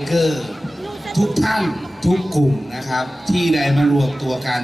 กอทุกท่านทุกกลุ่มนะครับ ที่ได้มารวมตัวกัน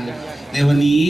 ในวันนี้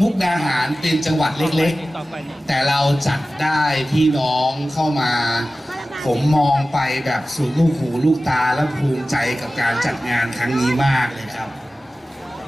มุกดาหารเป็นจังหวัดเล็กๆ แต่เราจัดได้พี่น้องเข้ามา ผมมองไปแบบสุดลูกหูลูกตาและภูมิใจกับการจัดงานครั้งนี้มากเลยครับ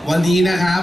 วันนี้นะครับ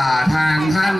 าทางท่าน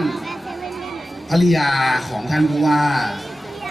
ภริยาของท่านผู้ว่า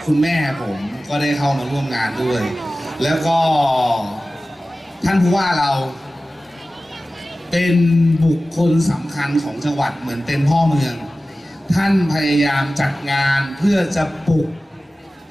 คุณแม่ผมก็ได้เข้ามาร่วมงานด้วย แล้วก็ท่านผู้ว่าเรา เป็นบุคคลสำคัญของจังหวัดเหมือนเป็นพ่อเมือง ท่านพยายามจัดงานเพื่อจะปลุก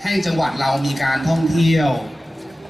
ให้จังหวัดเรามีการท่องเที่ยว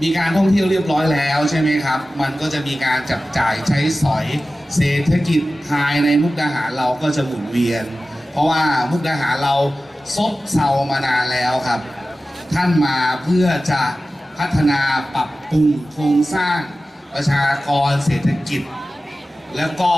มีการท่องเที่ยวเรียบร้อยแล้วใช่ไหมครับ มันก็จะมีการจับจ่ายใช้สอยเศรษฐกิจภายในมุกดาหารเราก็จะหมุนเวียน เพราะว่ามุกดาหารเราซบเซามานานแล้วครับ ท่านมาเพื่อจะ พัฒนาปรับปรุงโครงสร้าง ประชากรเศรษฐกิจ แล้วก็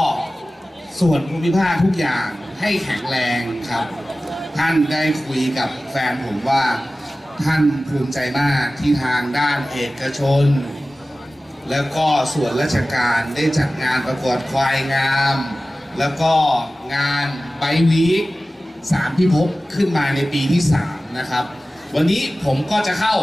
ส่วนภูมิภาคทุกอย่างให้แข็งแรงครับ ท่านได้คุยกับแฟนผมว่าท่านภูมิใจมากที่ทางด้านเอกชน แล้วก็ส่วนราชการได้จัดงานประกวดควายงาม แล้วก็งานไบวีคสามพิภพขึ้นมาในปีที่ 3 นะครับ วันนี้ผมก็จะเข้า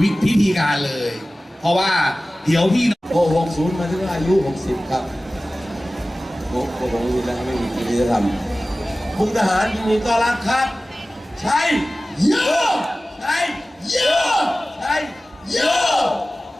วิพิธีการเลย เพราะว่าเดี๋ยวพี่โอ้หกศูนย์มาถึงอายุหกสิบครับโอ้โหผมมีแล้วไม่มีกิจกรรมมุกทหารยินดีต้อนรับครับ ใช่เยอะใช่เยอะใช่เยอะ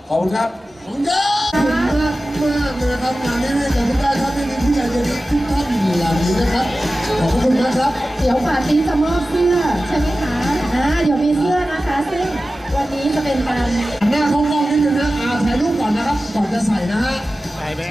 ขอบคุณครับขอบคุณมากมากเลยนะครับงานนี้ให้กับทุกท่านครับที่มีผู้ใหญ่ใจดีทุกท่านเหล่านี้นะครับขอบคุณมากครับ เดี๋ยวปาร์ตี้จะมอบเสื้อใช่ไหมคะ นี้จะเป็นการหน้าเข้ากล้องนิดนึงนะอาถ่ายรูปก่อนนะครับ ก่อนจะใส่นะฮะใช่ไหม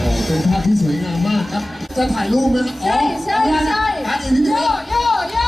โอ้เป็นภาพที่สวยงามมากครับ จะถ่ายรูปไหมครับอ๋อใช่ใช่ใช่อาร์ตอีกนิดนึงโยครับโยโย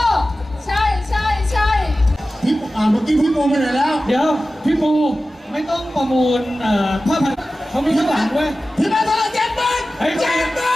ใช่ใช่ใช่พี่อ่าเมื่อกี้พี่โปไปไหนแล้ว เดี๋ยวพี่ปูไม่ต้องประมูลเอ่อผ้าพันเขามีข้างหลังด้วยพี่มาเท่าไหร่เจ็ดหมื่นเฮ้ยเจ็ดหมื่น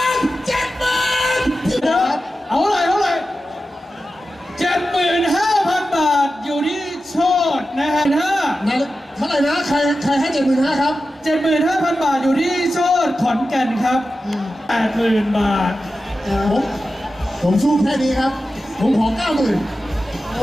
ท่าไหร่นะใครใครให้เจ็ดหมื่นห้าครับเจ็ดหมื่นห้าพันบาทอยู่ที่โชดขอนแก่นครับแปดหมื่นบาท ผมผมสู้แค่นี้ครับ ผมขอเก้าหมื่น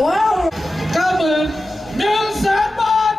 ว้ามื่นหนึ่งแสนบาท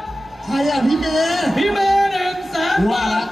ใครอะพี่เมย์พี่เมย์หนึ่งแสนบาท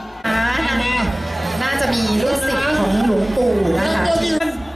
น่าจะมีลูกศิษย์ของหลวงปู่นะคะ